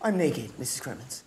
I'm naked, Mrs. Krementz.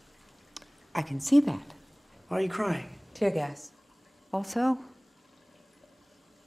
I can see that. Why are you crying? Tear gas. Also,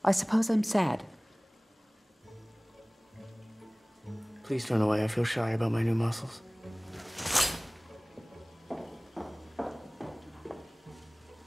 I suppose I'm sad. Please turn away. I feel shy about my new muscles.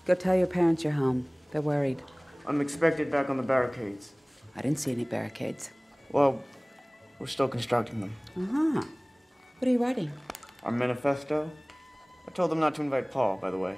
Go tell your parents you're home. They're worried. I'm expected back on the barricades. I didn't see any barricades. Well, we're still constructing them. Uh huh. What are you writing? Our manifesto? I told them not to invite Paul, by the way.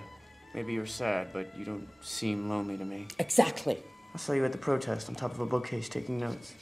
Maybe you're sad, but you don't seem lonely to me. Exactly. I saw you at the protest on top of a bookcase taking notes.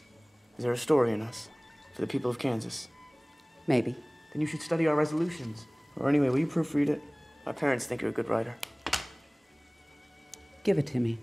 Is there a story in us? For the people of Kansas? Maybe. Then you should study our resolutions. Or anyway, will you proofread it? My parents think you're a good writer. Give it to me.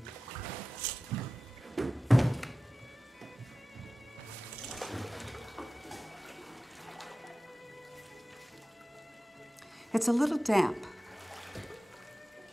It's a little damp.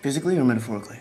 Physically or metaphorically?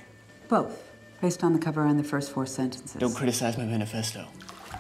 Both, based on the cover and the first four sentences. Don't criticize my manifesto.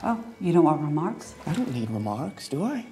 Oh, you don't want remarks? I don't need remarks, do I?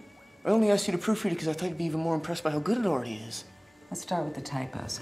I only asked you to proofread it because I thought you'd be even more impressed by how good it already is. Let's start with the typos.